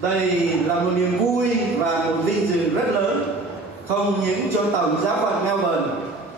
Đây là một niềm vui và một vinh dự rất lớn không những cho tổng giáo phận Melbourne,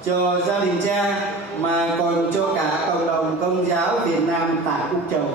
cho gia đình cha mà còn cho cả cộng đồng công giáo Việt Nam tại Úc Châu.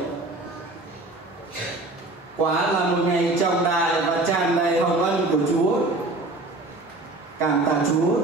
Quả là một ngày trọng đại và tràn đầy hồng ân của Chúa. Cảm tạ Chúa,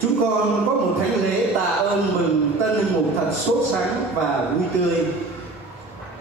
chúng con có một thánh lễ tạ ơn mừng tân linh mục thật sốt sắng và vui tươi.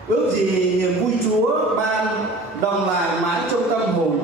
Ước gì niềm vui Chúa ban đồng lại mãi trong tâm hồn,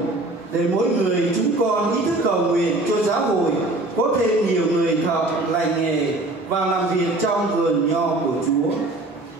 để mỗi người chúng con ý thức cầu nguyện cho giáo hội, có thêm nhiều người thợ, lành nghề và làm việc trong vườn nho của Chúa.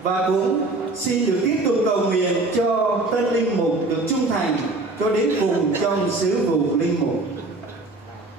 Và cũng xin được tiếp tục cầu nguyện cho tân linh mục được trung thành cho đến cùng trong sứ vụ linh mục.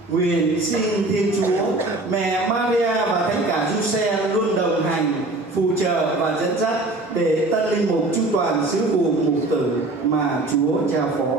Nguyện xin thiên chúa, mẹ maria và thánh cả giuse luôn đồng hành phù trợ và dẫn dắt để tân linh mục trung toàn sứ vụ mục tử mà chúa trao phó.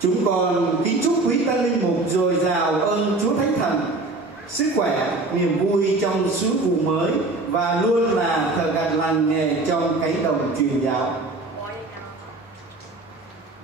Chúng con kính chúc quý tân linh mục dồi dào ơn chúa thánh thần, sức khỏe, niềm vui trong sứ vụ mới và luôn là thờ gặt lành nghề trong cánh đồng truyền giáo.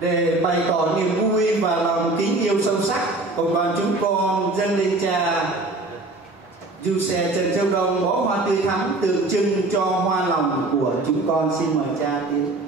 Để bày tỏ niềm vui và lòng kính yêu sâu sắc cộng đoàn chúng con dâng lên cha dù xe Trần Châu Đông bó hoa tươi thắm, tượng trưng cho hoa lòng của chúng con. Xin mời cha tiến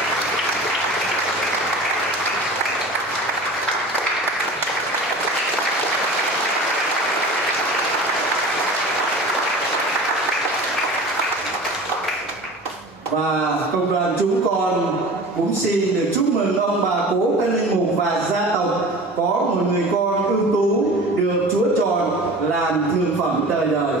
và công đoàn chúng con cũng xin được chúc mừng ông bà cố các linh mục và gia tộc có một người con ưu tú được Chúa chọn làm thương phẩm đời đời.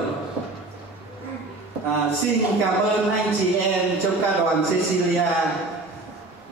À, xin cảm ơn anh chị em trong ca đoàn Cecilia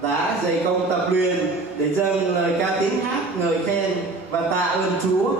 đã dày công tập luyện để dâng lời ca tiếng hát ngợi khen và tạ ơn Chúa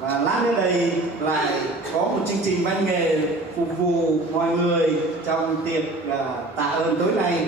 và lát nữa đây lại có một chương trình văn nghệ phục vụ mọi người trong tiệc uh, tạ ơn tối nay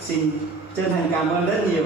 xin chân thành cảm ơn rất nhiều.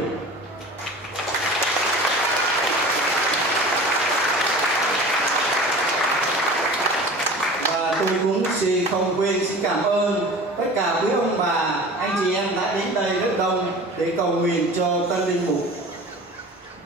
Và tôi cũng xin không quên, xin cảm ơn tất cả quý ông bà, anh chị em đã đến đây rất đông để cầu nguyện cho tân linh mục.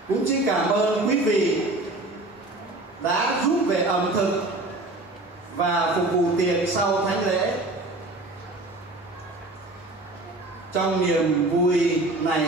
Cũng xin cảm ơn quý vị đã giúp về ẩm thực và phục vụ tiệc sau thánh lễ. Trong niềm vui này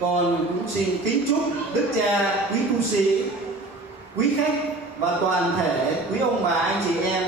con cũng xin kính chúc đức cha quý tu sĩ quý khách và toàn thể quý ông bà anh chị em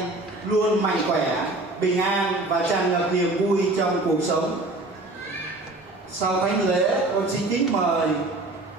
luôn mạnh khỏe bình an và tràn ngập niềm vui trong cuộc sống. Sau thánh lễ con xin kính mời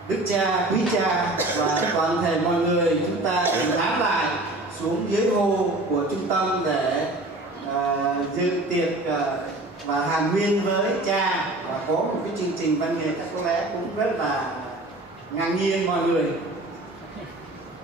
đức cha quý cha và toàn thể mọi người chúng ta cùng nán lại xuống dưới ô của trung tâm để uh, dự tiệc uh, và hàn huyên với cha và có một cái chương trình văn nghệ chắc có lẽ cũng rất là ngang nhiên mọi người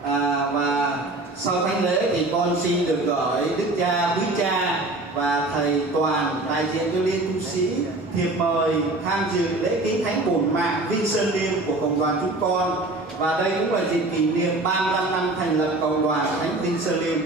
à, và sau thánh lễ thì con xin được gửi đức cha quý cha và thầy Toàn đại diện cho liên tu sĩ thiệp mời tham dự lễ kính thánh bổn mạng vinh sơn Liêm của cộng đoàn chúng con và đây cũng là dịp kỷ niệm 35 năm thành lập cộng đoàn thánh vinh sơn Liêm.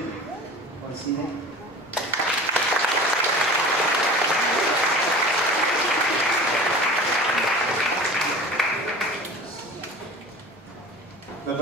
Con xin hết.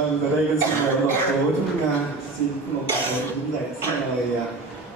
Dạ vâng, giờ đây con xin mời một số chúng ta à, xin một số chúng lễ xin mời à,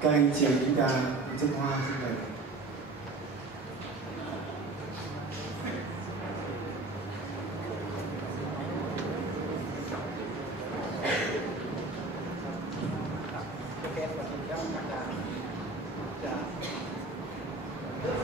các anh chị chúng ta chân hoa xin mời.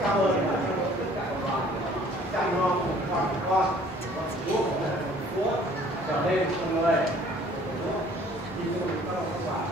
cảm ơn tất cả các bạn chăm lo cùng con con chúa của chúa trở nên con người thì chúng ta các bạn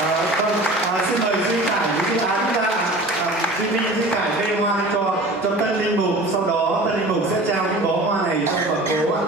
À, vâng, à, xin mời Duy Khải, Duy Án ra, à, Duy Minh, Duy Khải cây hoa cho cho tân linh mục, sau đó tân linh mục sẽ trao những bó hoa này cho vợ cố ạ.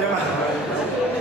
Nhưng mà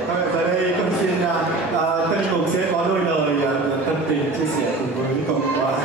thôi, giờ đây con xin à, à, tân linh mục sẽ có đôi lời à, tâm tình chia sẻ cùng với cộng đoàn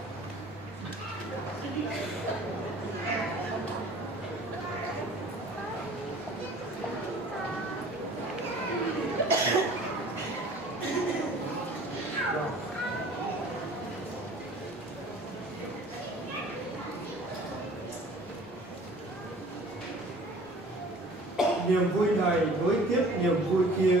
niềm vui này nối tiếp niềm vui kia.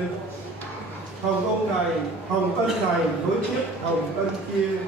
Hồng ông này, hồng ân này nối tiếp hồng ân kia.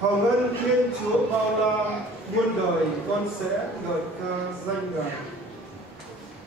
Hồng ân thiên chúa bao la, muôn đời con sẽ ngợi ca danh ngài.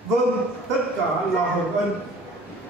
Vâng tất cả là hồng ân.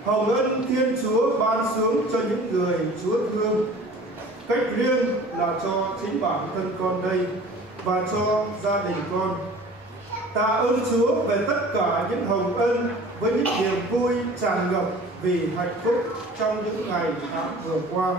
Hồng ân thiên chúa ban xuống cho những người chúa thương. Cách riêng là cho chính bản thân con đây và cho gia đình con ta ơn Chúa về tất cả những hồng ân với những niềm vui tràn ngập vì hạnh phúc trong những ngày tháng vừa qua.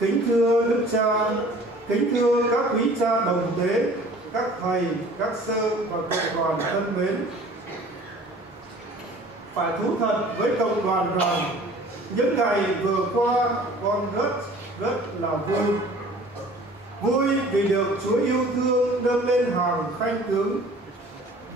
Kính thưa Đức Cha, kính thưa các quý cha đồng tế, các thầy, các sơ và cộng đoàn thân mến. Phải thú thật với cộng đoàn rằng những ngày vừa qua con rất rất là vui Vui vì được Chúa yêu thương nâng lên hàng khanh tướng.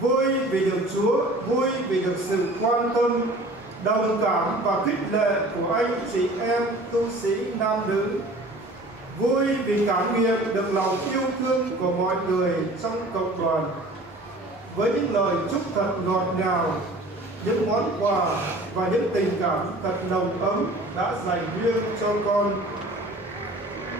Vui vì được Chúa, vui vì được sự quan tâm, đồng cảm và khích lệ của anh chị em tu sĩ nam nữ. Vui vì cảm nghiệm được lòng yêu thương của mọi người trong cộng đoàn. Với những lời chúc thật ngọt ngào, những món quà và những tình cảm thật nồng ấm đã dành riêng cho con.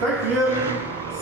Cách riêng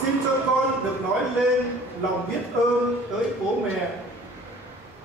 xin cho con được nói lên lòng biết ơn tới bố mẹ.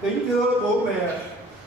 Kính thưa bố mẹ,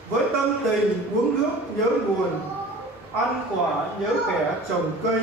với tâm tình uống nước nhớ nguồn, ăn quả nhớ kẻ trồng cây,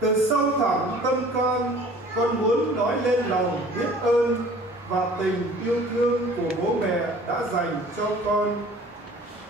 từ sâu thẳm tâm con con muốn nói lên lòng biết ơn và tình yêu thương của bố mẹ đã dành cho con.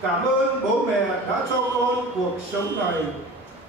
Cảm ơn bố mẹ đã cho con cuộc sống này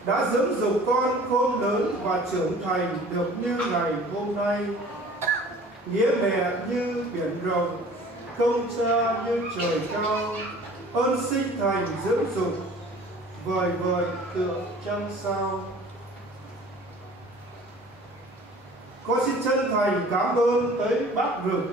đã dưỡng dục con khôn lớn và trưởng thành được như ngày hôm nay. Nghĩa mẹ như biển rộng, công cha như trời cao, ơn sinh thành dưỡng dục, vời vời tựa trăng sao. Con xin chân thành cảm ơn tới bác Rực.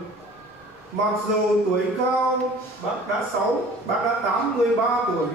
Mặc dù tuổi cao, bác đã sáu, bác đã 83 tuổi,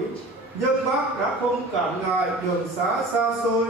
nhưng bác đã không cản ngại đường xá xa xôi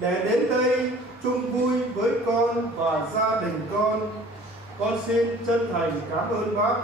để đến đây chung vui với con và gia đình con. Con xin chân thành cảm ơn bác.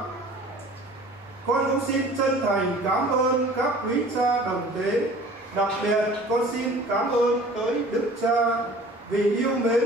Con cũng xin chân thành cảm ơn các quý cha đồng tế. Đặc biệt con xin cảm ơn tới Đức Cha vì yêu mến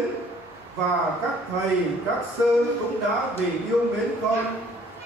và các thầy, các sư cũng đã vì yêu mến con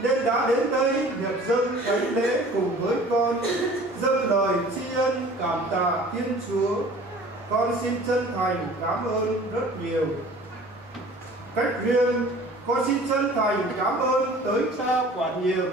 nên đã đến đây hiệp dâng thánh lễ cùng với con dâng lời tri ân cảm tạ Thiên Chúa. con xin chân thành cảm ơn rất nhiều. Cách riêng, con xin chân thành cảm ơn tới cha quản nhiệm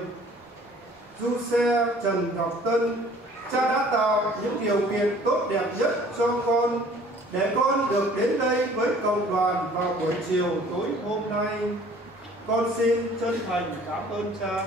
Du Xe Trần Ngọc Tân. Cha đã tạo những điều kiện tốt đẹp nhất cho con để con được đến đây với cộng đoàn vào buổi chiều tối hôm nay. Con xin chân thành cảm ơn cha.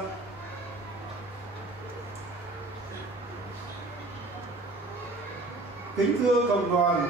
Kính thưa cộng đoàn,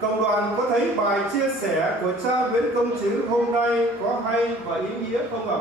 cộng đoàn có thấy bài chia sẻ của cha Nguyễn Công Trứ hôm nay có hay và ý nghĩa không ạ?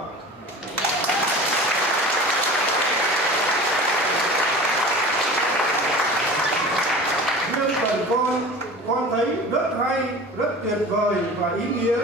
Riêng phần con, con thấy rất hay, rất tuyệt vời và ý nghĩa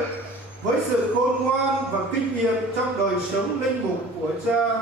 với sự khôn ngoan và kinh nghiệm trong đời sống linh mục của cha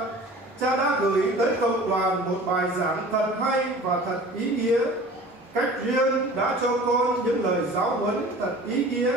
cha đã gửi tới cộng đoàn một bài giảng thật hay và thật ý nghĩa. Cách riêng đã cho con những lời giáo huấn thật ý nghĩa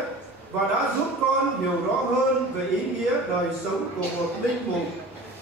và đã giúp con hiểu rõ hơn về ý nghĩa đời sống của một linh mục.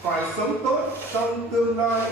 Phải sống tốt trong tương lai.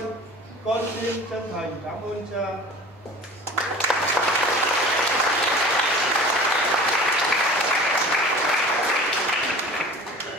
Con xin chân thành cảm ơn cha.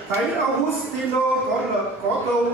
Thánh Augustino có lời, có câu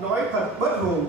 nói thật bất hủ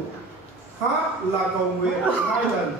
hát là cầu nguyện hai lần.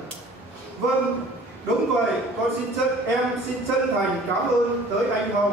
Vâng đúng vậy, con xin chân, em xin chân thành cảm ơn tới anh hậu.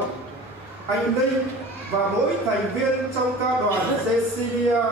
Anh linh và mỗi thành viên trong ca đoàn Cecilia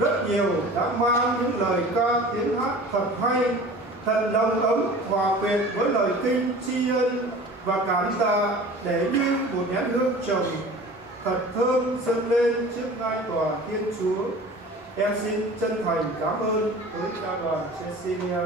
rất nhiều đã mang những lời ca tiếng hát thật hay, thật đồng ấm, hòa quyện với lời kinh tri ân và cảm tạ để như một nén hương trồng thật thơm dâng lên trước ngai tòa thiên chúa. Em xin chân thành cảm ơn với ca đoàn Cecilia.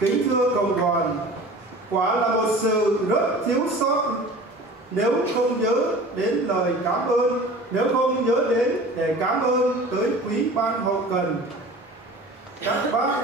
Kính thưa cộng đoàn, quả là một sự rất thiếu sót nếu không nhớ đến lời cảm ơn, nếu không nhớ đến để cảm ơn tới quý ban hậu cần, các bác,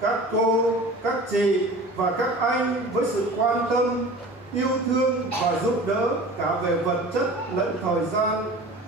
các cô, các chị và các anh với sự quan tâm yêu thương và giúp đỡ cả về vật chất lẫn thời gian.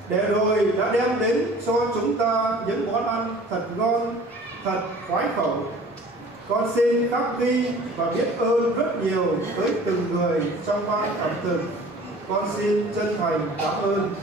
Để rồi đã đem đến cho chúng ta những món ăn thật ngon, thật khoái khẩu. Con xin khắc ghi và biết ơn rất nhiều tới từng người trong ban ẩm thực con xin chân thành cảm ơn.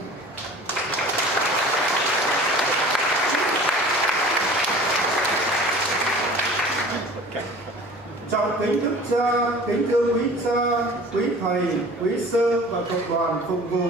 Kính đức cha, kính thưa quý cha, quý thầy, quý sư và cộng đoàn phục vụ.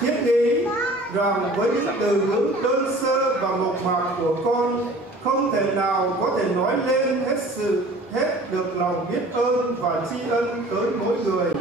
Thiết nghĩ rằng với những từ ngữ đơn sơ và mộc mạc của con, không thể nào có thể nói lên hết sự hết được lòng biết ơn và tri ân tới mỗi người.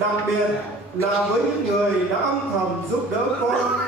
Đặc biệt là với những người đã âm thầm giúp đỡ con,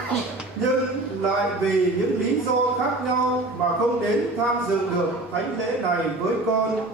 nhưng lại vì những lý do khác nhau mà không đến tham dự được thánh lễ này với con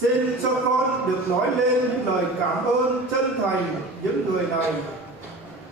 Xin cho con được nói lên những lời cảm ơn chân thành những người này.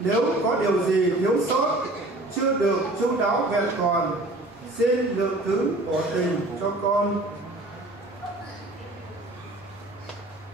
Nếu có điều gì thiếu sót, chưa được chú đáo vẹn toàn, xin lượng thứ bỏ tình cho con.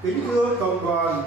Kính thưa cộng đoàn,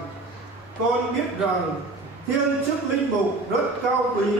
con biết rằng thiên chức linh mục rất cao quý,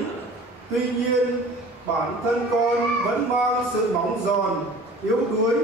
tuy nhiên bản thân con vẫn mang sự mỏng giòn, yếu đuối,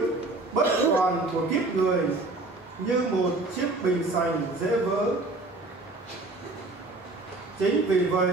bất toàn của kiếp người như một chiếc bình sành dễ vỡ. Chính vì vậy,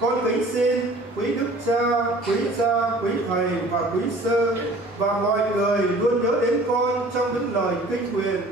con kính xin quý đức cha, quý cha, quý thầy và quý sơ và mọi người luôn nhớ đến con trong những lời kinh nguyện.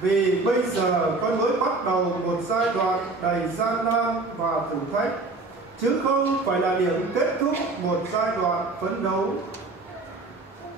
Vì bây giờ con mới bắt đầu một giai đoạn đầy gian nan và thử thách, chứ không phải là điểm kết thúc một giai đoạn phấn đấu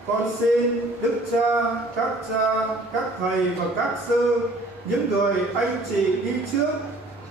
con xin đức cha, các cha, các thầy và các sư, những người anh chị đi trước,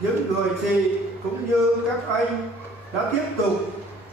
những người chị cũng như các anh đã tiếp tục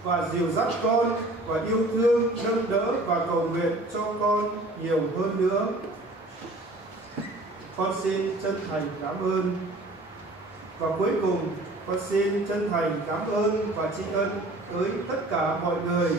và dìu dắt con và yêu thương, nâng đỡ và cầu nguyện cho con nhiều hơn nữa. Con xin chân thành cảm ơn. Và cuối cùng, con xin chân thành cảm ơn và tri ân tới tất cả mọi người,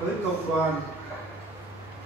tới cộng đoàn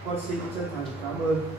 con xin chân thành cảm ơn.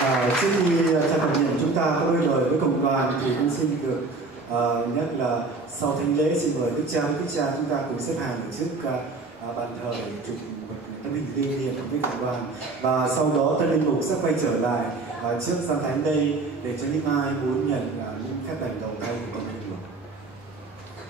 À, trước khi à, trao cảm nhận chúng ta có đôi lời với cộng đoàn thì cũng xin được à, nhất là sau thánh lễ xin mời đức cha với đức cha chúng ta cùng xếp hàng trước à, à bàn thờ chụp một tấm hình lưu niệm với cộng đoàn. Và sau đó tân linh mục sẽ quay trở lại à, trước gian thánh đây để cho những ai muốn nhận à, những phép lành đầu tay của tân linh mục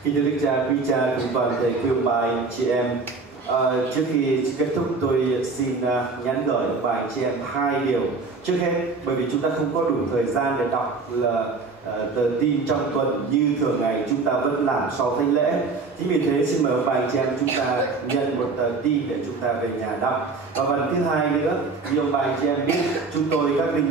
Kính thưa Đức Cha, quý cha cùng toàn thể quý ông bà anh chị em. À, Trước khi kết thúc tôi xin uh, nhắn gửi ông bà anh chị em hai điều Trước hết, bởi vì chúng ta không có đủ thời gian để đọc là Ờ, tờ tin trong tuần như thường ngày chúng ta vẫn làm sau thánh lễ. Chính vì thế xin mời ông bà anh chị em chúng ta nhận một tờ tin để chúng ta về nhà đọc. Và phần thứ hai nữa, như ông bà anh chị em biết chúng tôi các linh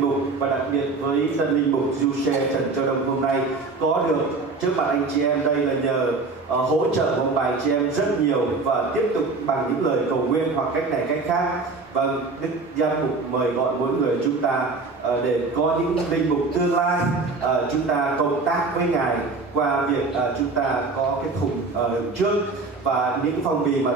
mục và đặc biệt với tân linh mục Du Xe Trần Châu Đông hôm nay có được trước mặt anh chị em đây là nhờ uh, hỗ trợ của ông bà anh chị em rất nhiều và tiếp tục bằng những lời cầu nguyện hoặc cách này cách khác vâng đức giám mục mời gọi mỗi người chúng ta uh, để có những linh mục tương lai uh, chúng ta cộng tác với ngài qua việc uh, chúng ta có cái thùng uh, trước và những phong bì mà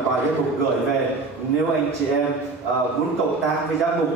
tòa giáo mục gửi về. Nếu anh chị em uh, muốn cộng tác với giáo mục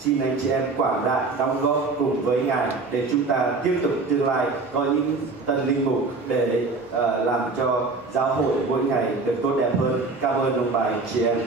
xin anh chị em quảng đại đóng góp cùng với ngài để chúng ta tiếp tục tương lai có những tân linh mục để uh, làm cho giáo hội mỗi ngày được tốt đẹp hơn. Cảm ơn ông bà anh chị em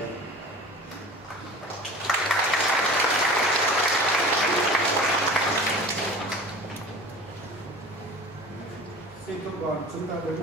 xin cộng đoàn chúng ta đứng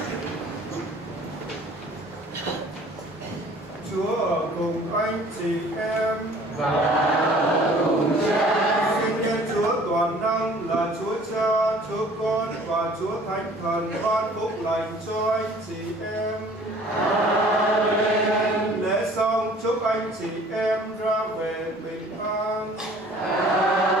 Chúa ở cùng anh chị em và cùng cha. Xin nhân Chúa toàn năng là Chúa Cha, Chúa Con và Chúa Thánh Thần ban phúc lành cho anh chị em. Amen. Lễ xong chúc anh chị em ra về bình an. Amen.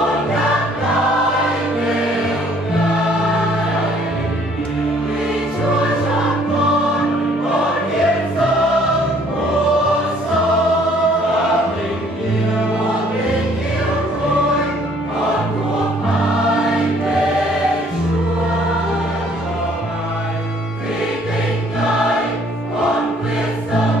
song.